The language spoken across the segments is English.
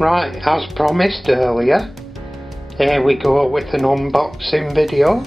Right, as promised earlier, here we go with an unboxing video.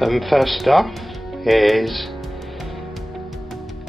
And first off is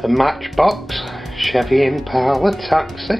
a Matchbox Chevy Impala taxi.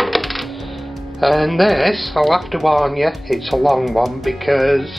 And this, I'll have to warn you, it's a long one because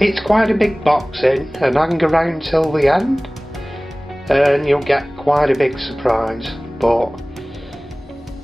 it's quite a big box in and hang around till the end and you'll get quite a big surprise but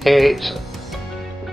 it's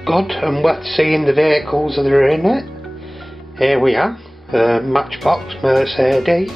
good and worth seeing the vehicles that are in it. Here we are uh, Matchbox Mercedes.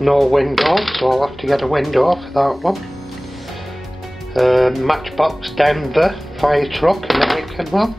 No window so I'll have to get a window for that one. Uh, Matchbox Denver fire truck American one.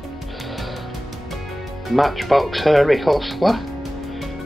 Matchbox Hairy Hustler.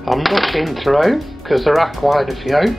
I'm rushing through because there are quite a few.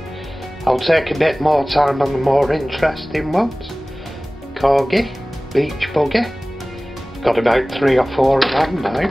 I'll take a bit more time on the more interesting ones. Corgi, Beach Buggy, got about three or four of them now.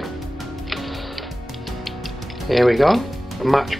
Here we go, match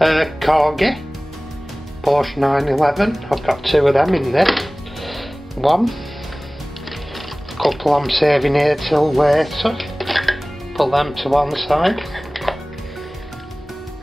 uh, Corgi, Porsche 911, I've got two of them in there. One, couple I'm saving here till later, put them to one side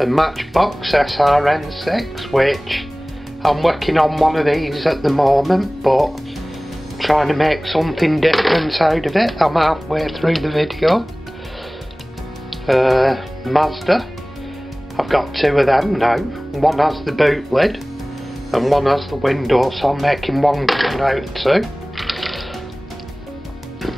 a Matchbox SRN6 which I'm working on one of these at the moment but trying to make something different out of it. I'm halfway through the video. Uh, Mazda. I've got two of them now. One has the boot lid and one has the window so I'm making one going out too.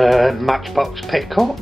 Uh, Matchbox pickup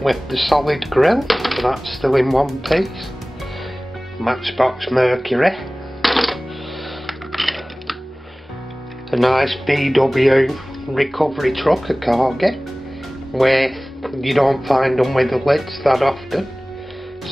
with the solid grill, so that's still in one piece Matchbox Mercury a nice VW recovery truck a Corgi where you don't find them with the lids that often.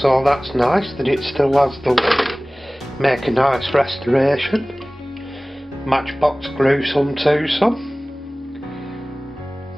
So that's nice that it still has the lid make a nice restoration. Matchbox Gruesome Twosome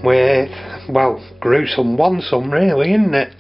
with well gruesome one some really isn't it?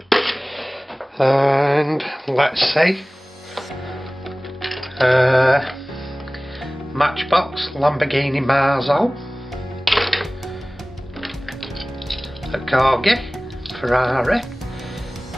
And let's see. Uh, Matchbox Lamborghini Marzal a Corgi Ferrari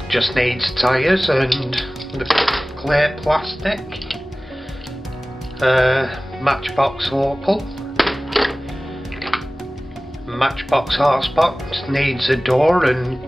just needs tyres and the clear plastic uh, Matchbox Opel Matchbox Horsebox needs a door and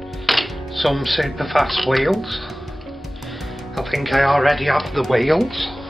some super fast wheels. I think I already have the wheels.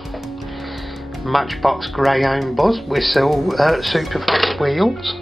Matchbox Greyhound Bus with uh, super fast wheels.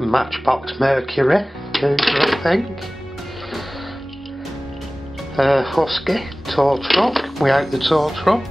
Matchbox Mercury, I think. Uh, Husky tow truck We without the tow truck.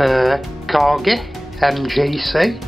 Uh, MGC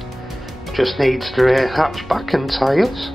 just needs the rear hatchback and tyres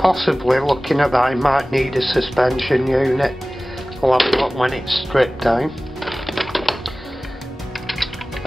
possibly looking at that I might need a suspension unit I'll have a look when it's stripped down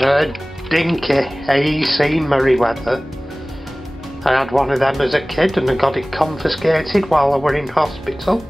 uh, Dinky AEC Merryweather? I had one of them as a kid and I got it confiscated while I were in hospital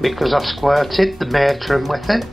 because I squirted the matron with it.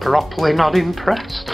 Properly not impressed.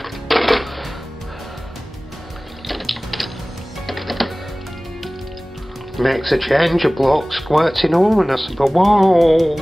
Makes a change, a bloke squirting over and I said, whoa,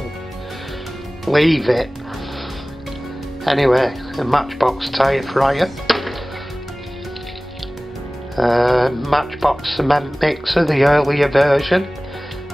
leave it. Anyway, a Matchbox tyre fryer. Uh, Matchbox cement mixer, the earlier version.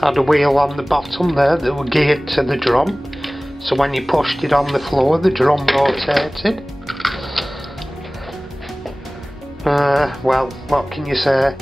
Had a wheel on the bottom there that were geared to the drum. So when you pushed it on the floor, the drum rotated. Uh, well, what can you say?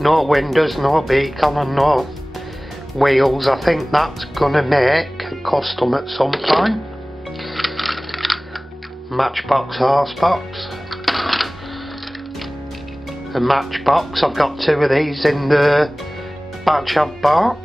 no windows, no beacon and no wheels. I think that's gonna make a custom at some time. Matchbox horsebox. Matchbox, I've got two of these in the batch bought.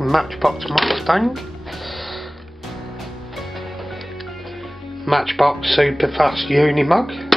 Matchbox Mustang. Matchbox Superfast Unimog.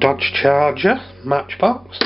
Dodge Charger Matchbox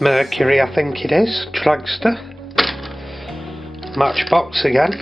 Mercury I think it is Dragster Matchbox again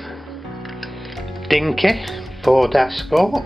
Dinky Ford Escort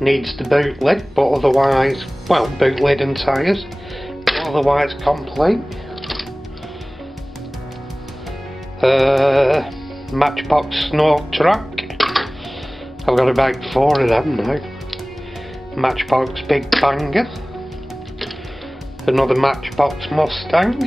needs the boot lid, but otherwise, well, boot lid and tyres, otherwise complete. Uh, Matchbox Snow truck. I've got about four of them now. Matchbox Big Banger. Another Matchbox Mustang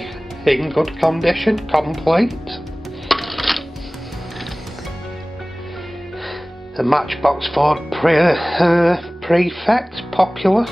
in good condition, complete. The Matchbox Ford Pre uh, Prefect, popular.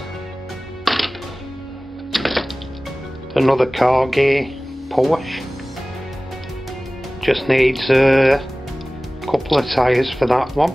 Another Corgi Porsche. Just needs a couple of tyres for that one.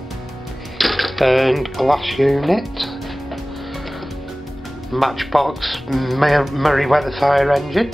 And glass unit. Matchbox Merryweather fire engine.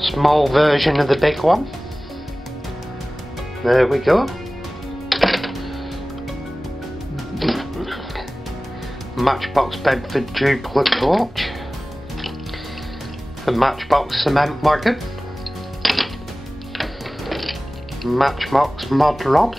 Small version of the big one. There we go. Matchbox Bedford Jupiler torch, the Matchbox cement wagon. Matchbox mod rod.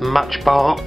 Matchbox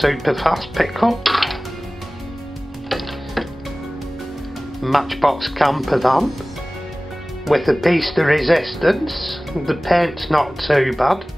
super fast pickup. Matchbox camper van with a piece of resistance. The paint's not too bad.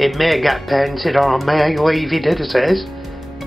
It may get painted or I may leave it as is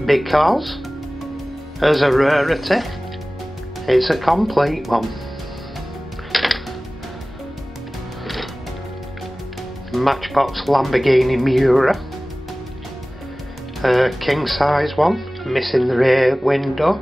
because as a rarity it's a complete one. Matchbox Lamborghini Miura. A king size one, missing the rear window.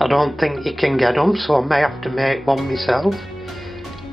I don't think you can get them, so I may have to make one myself.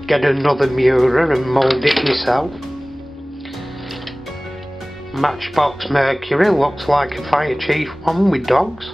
Get another Miura and mould it myself. Matchbox Mercury looks like a fire chief one with dogs,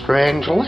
strangely.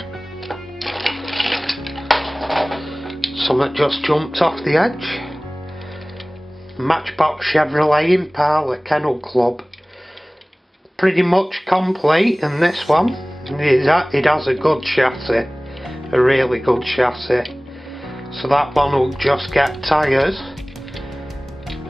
Something just jumped off the edge. Matchbox Chevrolet Impala Kennel Club. Pretty much complete in this one. It has a good chassis, a really good chassis. So that one will just get tyres.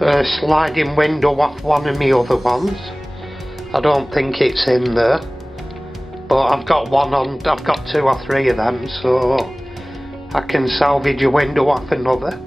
A sliding window off one of my other ones. I don't think it's in there. But I've got one on, I've got two or three of them so I can salvage a window off another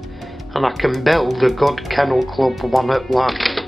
and I can build a good kennel club one at last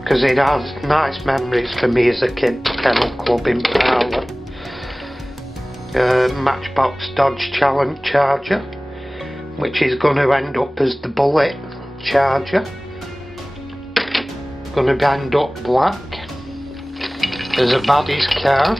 because it has nice memories for me as a kid kennel club in Parlour uh, Matchbox Dodge Challenge Charger which is going to end up as the Bullet Charger going to end up black as a baddies car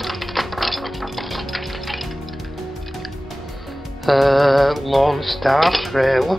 uh, Lone Star trailer,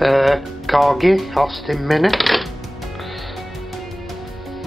uh, Corgi Austin Mini.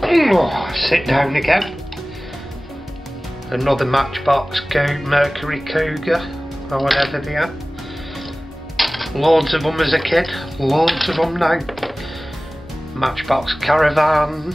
Oh, sit down again. Another Matchbox Mercury Cougar, or whatever they are. Loads of them as a kid, loads of them now. Matchbox Caravan.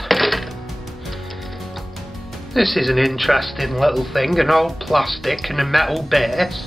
This is an interesting little thing, an old plastic and a metal base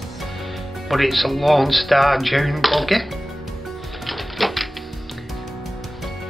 but it's a Lone Star Dune buggy.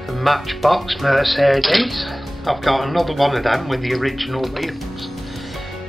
A Matchbox Mercedes. I've got another one of them with the original wheels,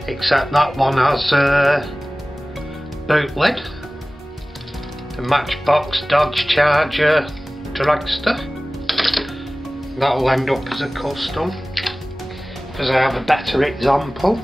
except that one has a boot lid. Matchbox Dodge Charger Dragster. That'll end up as a custom, because I have a better example.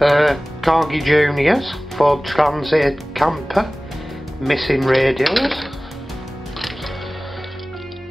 Uh, Corgi Juniors. Ford Transit camper, missing radials,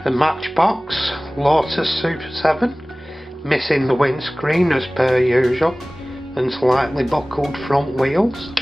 The Matchbox Lotus Super 7, missing the windscreen as per usual, and slightly buckled front wheels.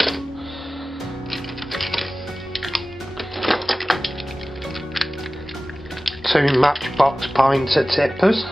Two Matchbox pointer tippers.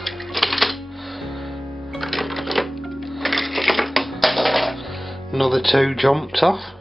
another two jumped off.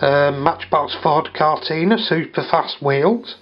Uh, Matchbox Ford Cortina super fast wheels.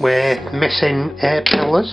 We're missing air pillars.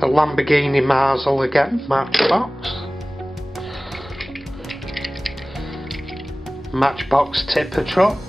A Lamborghini Marzal again, Matchbox. Matchbox tipper truck.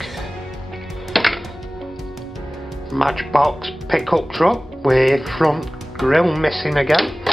Matchbox pickup truck with front grille missing again.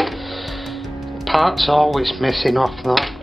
Parts always missing off that.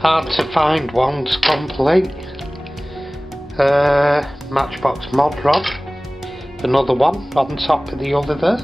Hard to find ones complete. Uh, Matchbox mod rod. Another one on top of the other there.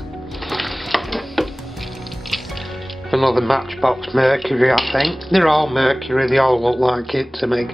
Another Matchbox Mercury I think. They're all Mercury, they all look like it to me.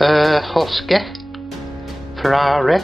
Uh, Husky. Ferrari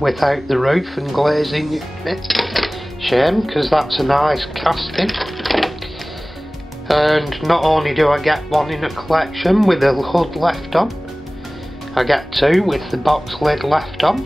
without the roof and glazing unit. Shame because that's a nice casting. And not only do I get one in a collection with the hood left on, I get two with the box lid left on,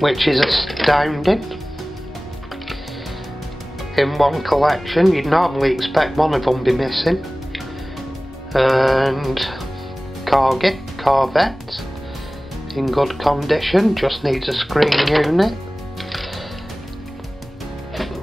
which is astounding. In one collection, you'd normally expect one of them be missing. And Corgi, Corvette, in good condition, just needs a screen unit.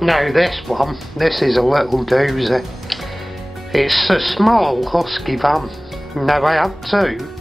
Now this one, this is a little doozy. It's a small husky van. Now I have two.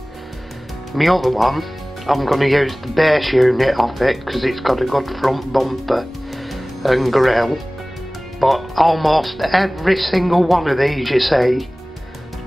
My other one, I'm going to use the base unit of it because it's got a good front bumper and grille. But almost every single one of these you see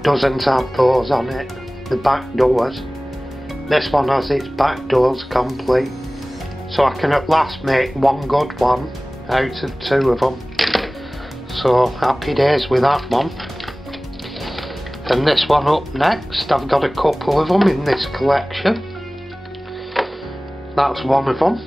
doesn't have those on it, the back doors. This one has its back doors complete. So I can at last make one good one out of two of them. So happy days with that one. And this one up next, I've got a couple of them in this collection. That's one of them.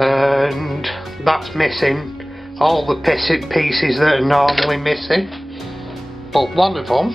And that's missing all the pieces that are normally missing. But one of them,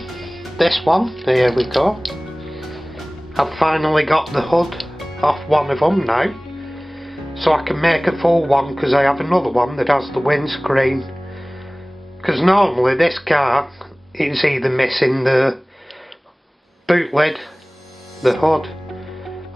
this one, there we go. I've finally got the hood off one of them now. So I can make a full one because I have another one that has the windscreen. Because normally this car is either missing the boot lid, the hood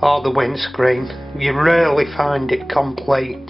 or the windscreen. You rarely find it complete.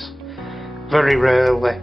Very rarely.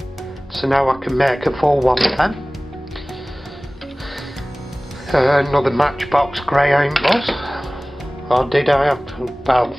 So now I can make a full one then. Uh, another Matchbox Greyhound bus. Or did I have, well,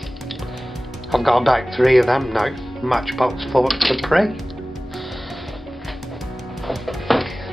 I've got about three of them now. Matchbox Ford Capri.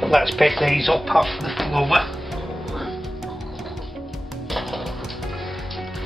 Let's pick these up off the floor.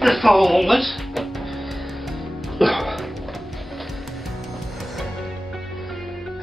The folders.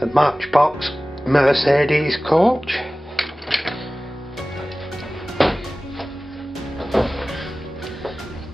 A Matchbox Mercedes coach.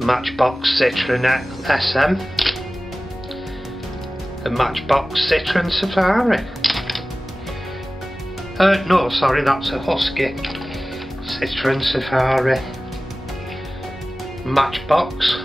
Matchbox Citroen SM, a Matchbox Citroen Safari. Uh, no, sorry, that's a Husky. Citroen Safari. Matchbox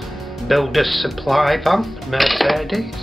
Builder's Supply Van, Mercedes.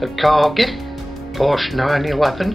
A Corgi, Porsche 911.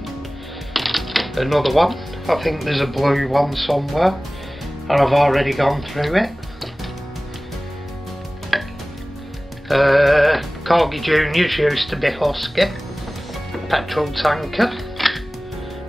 Another one, I think there's a blue one somewhere and I've already gone through it. Uh, Corgi Juniors used to be Husky. Petrol tanker.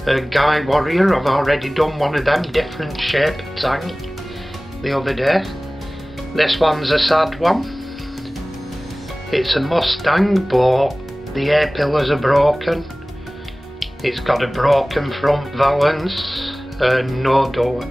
Uh, Guy Warrior, I've already done one of them, different shape tank the other day. This one's a sad one. It's a Mustang but the A-pillars are broken. It's got a broken front valance and no door.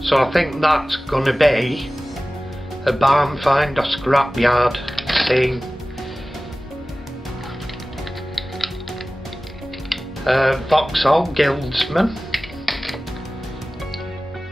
So I think that's going to be a barn find or scrapyard thing. Uh, Vauxhall Guildsman.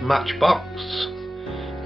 Matchbox.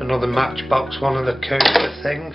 Another Matchbox, one of the Cooper things.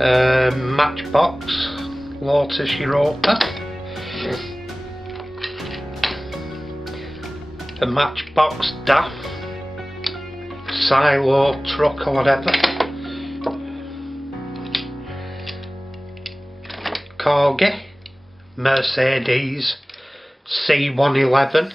Uh, Matchbox. Lotus Europa. A Matchbox DAF. Silo truck or whatever. Corgi, Mercedes, C111.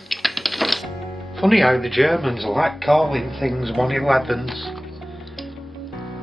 Funny how the Germans like calling things 111s.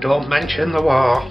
Don't mention the war.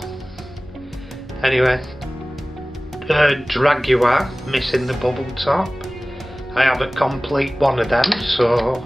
Anyway, uh, Jaguar, missing the bubble top. I have a complete one of them, so...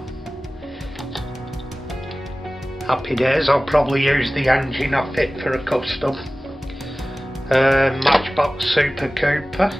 Happy days, I'll probably use the engine off it for a custom. Uh, Matchbox Super Cooper.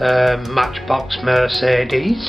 Uh, Matchbox Mercedes.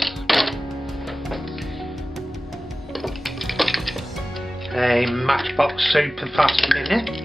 A Matchbox Super Fast Mini.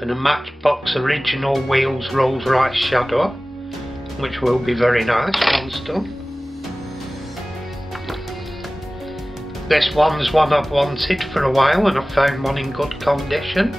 And a Matchbox Original Wheels Rolls Royce Shadow. Which will be very nice once done. This one's one I've wanted for a while and I found one in good condition.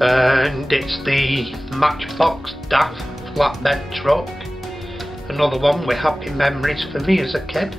And it's the Matchbox DAF flatbed truck. Another one with happy memories for me as a kid.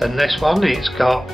And this one, it's got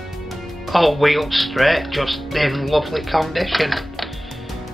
all wheels straight, just in lovely condition.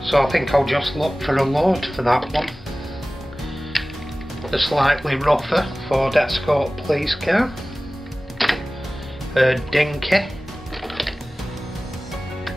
So I think I'll just look for a load for that one. A slightly rougher Ford Escort police car Dinky,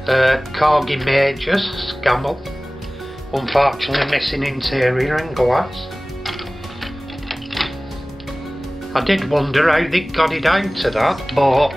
uh, Corgi Majors, Scammell, unfortunately missing interior and glass. I did wonder how they got it out of that, but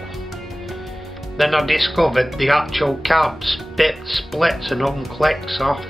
then I discovered the actual cab bit splits and unclicks off.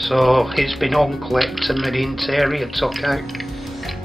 So it's been unclipped and the interior took out.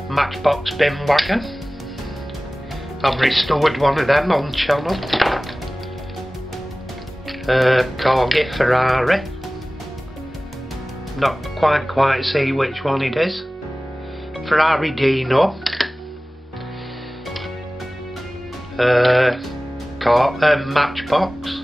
Matchbox bin wagon. I've restored one of them on channel. Uh, Ferrari. Not quite quite see which one it is. Ferrari Dino. Uh, car, uh, Matchbox.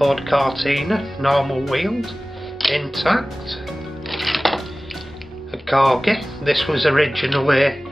Ford Cortina, normal wheels, intact. A Corgi. This was originally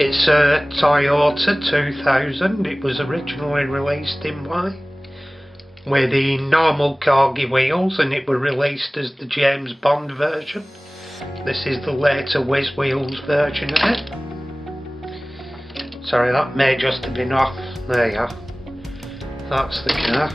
it's a Toyota 2000. It was originally released in white with the normal Corgi wheels and it was released as the James Bond version. This is the later Whiz Wheels version of it. Sorry, that may just have been off. There you are. That's the car.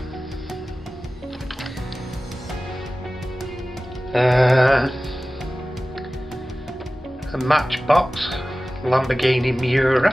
Uh, a matchbox Lamborghini Miura.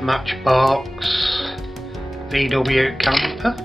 Matchbox. VW Camper.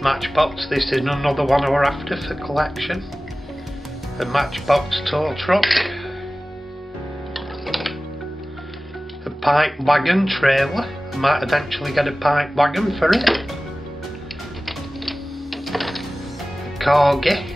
Matchbox, this is another one we're after for collection. A Matchbox tow truck. A pipe wagon trailer. I might eventually get a pipe wagon for it. A Corgi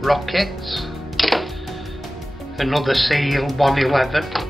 rockets. Another seal 111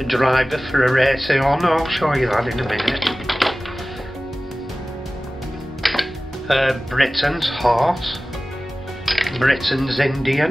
a driver for a racing on I'll show you that in a minute. Uh, Britain's horse Britain's Indian.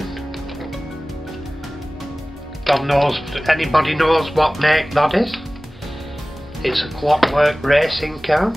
God knows anybody knows what make that is? It's a clockwork racing car.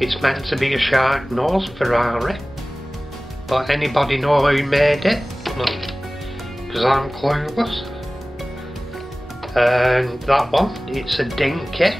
It's meant to be a shark nose Ferrari but anybody know who made it? Because I'm clueless. And that one, it's a Dinky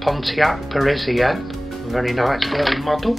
Pontiac Parisienne. Very nice little model.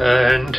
And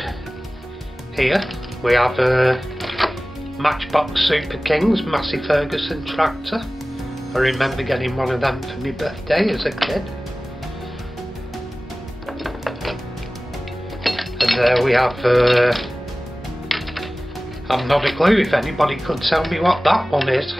here we have a Matchbox Super Kings Massey Ferguson tractor. I remember getting one of them for my birthday as a kid. There we have uh, I've not a clue if anybody could tell me what that one is.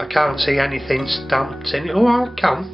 I can't see anything stamped in it. Oh I can.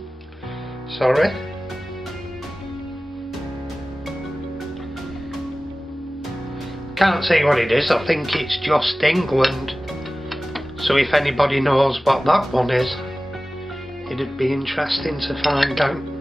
Sorry. Can't see what it is. I think it's just England. So if anybody knows what that one is it'd be interesting to find out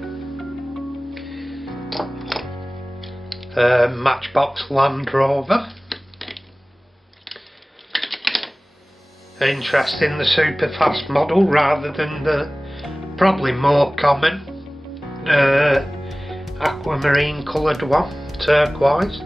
uh, Matchbox Land Rover. Interesting the super fast model rather than the probably more common uh, aquamarine coloured one, turquoise.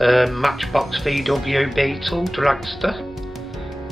Uh, Matchbox VW Beetle Dragster.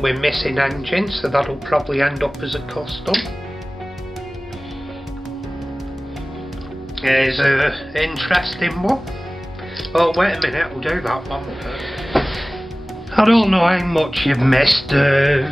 We're missing engine so that'll probably end up as a custom. Here's an interesting one Oh, wait a minute, we'll do that one first. I don't know how much you've missed of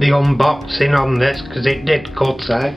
the unboxing on this because it did cut out.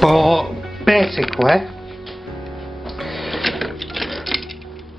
But basically,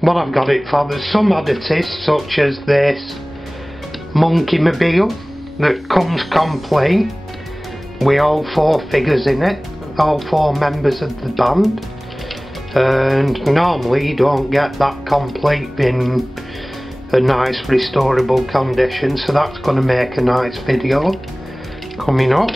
what I've got it for, there's some oddities such as this Monkeemobile that comes complete with all four figures in it, all four members of the band and normally you don't get that complete in a nice restorable condition so that's going to make a nice video coming up.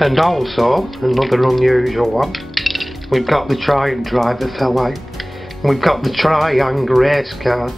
And also another unusual one we've got the Triumph driver fell out. We've got the Triang race car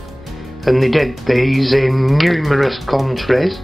and they did these in numerous countries.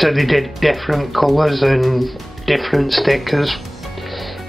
So they did different colours and different stickers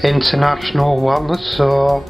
international ones so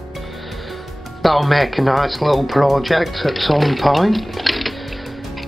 that'll make a nice little project at some point.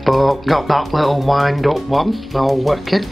But got that little wind up one all working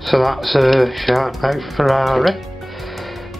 so that's a shark nose Ferrari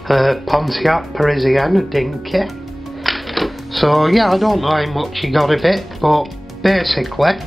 uh, Pontiac Parisienne a dinky. So yeah I don't know how much you got of it but basically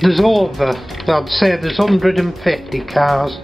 there's over I'd say there's 150 cars,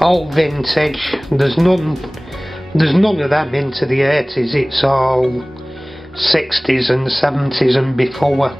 all vintage. There's none, there's none of them into the 80s. It's all 60s and 70s and before.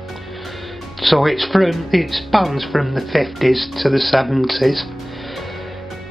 So it's from it spans from the 50s to the 70s.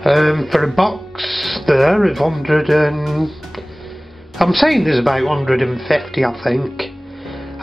Um, for a box there of 100 and I'm saying there's about 150 I think.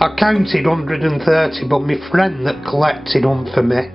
I counted 130 but my friend that collected them for me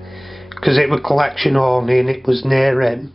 because it was collection only and it was near him.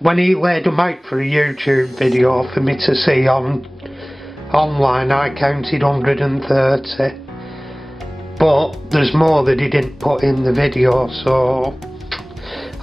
When he laid them out for a YouTube video for me to see on online I counted 130 but there's more that he didn't put in the video so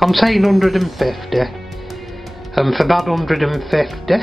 I'm saying 150 and for that 150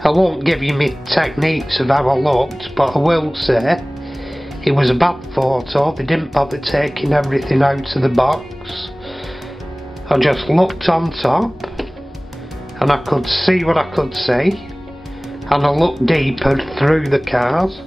I won't give you my techniques of how I looked but I will say it was a bad photo, they didn't bother taking everything out of the box. I just looked on top and I could see what I could see and I looked deeper through the cars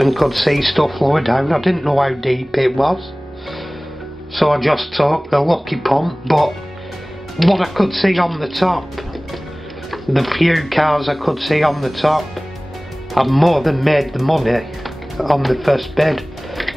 and could see stuff lower down. I didn't know how deep it was. So I just took the lucky pump but what I could see on the top, the few cars I could see on the top, I've more than made the money on the first bid.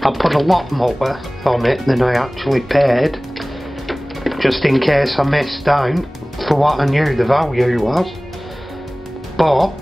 I put a lot more on it than I actually paid, just in case I missed out for what I knew the value was. But,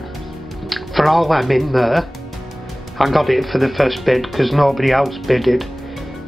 for all them in there, I got it for the first bid because nobody else bidded.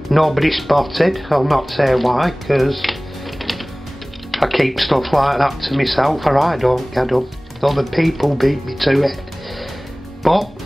Nobody spotted, I'll not say why, because I keep stuff like that to myself or I don't get them. Other people beat me to it. But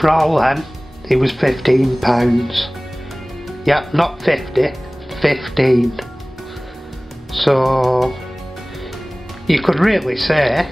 for all them, it was £15. Yep, not 50, 15. So, you could really say,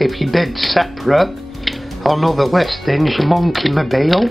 if you did separate on other listings, your Monkeemobile,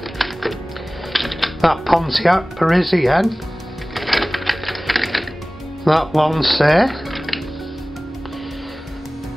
that Pontiac Parisienne, that one say,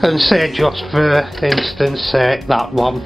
and say just for instance sake that one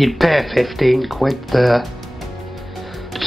you'd pay 15 quid there.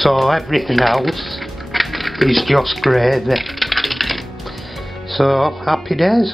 So everything else is just gravy. So happy days.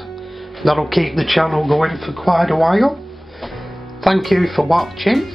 That'll keep the channel going for quite a while. Thank you for watching.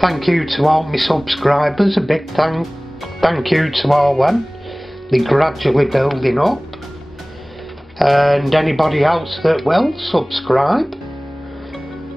Thank you to all my subscribers. A big thank thank you to all them. They're gradually building up. And anybody else that will subscribe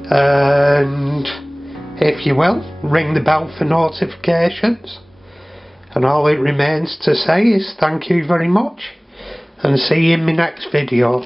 and if you will ring the bell for notifications. And all it remains to say is thank you very much and see you in my next video